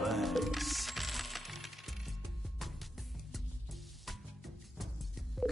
Thanks.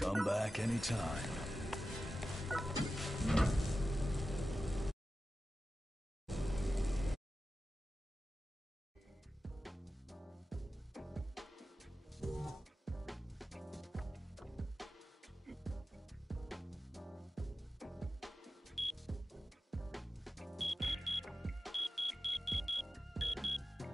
Come back anytime.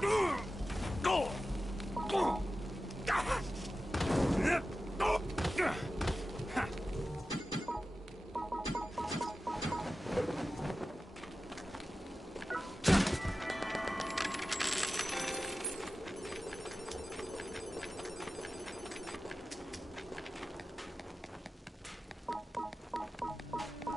Go! Go!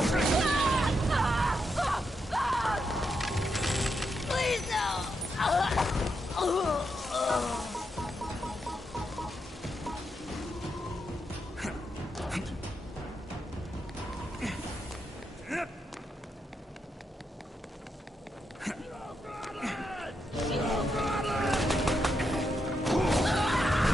Okay.